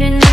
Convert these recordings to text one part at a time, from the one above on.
didn't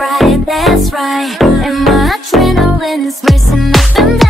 right, that's right. And my adrenaline is racing up and down.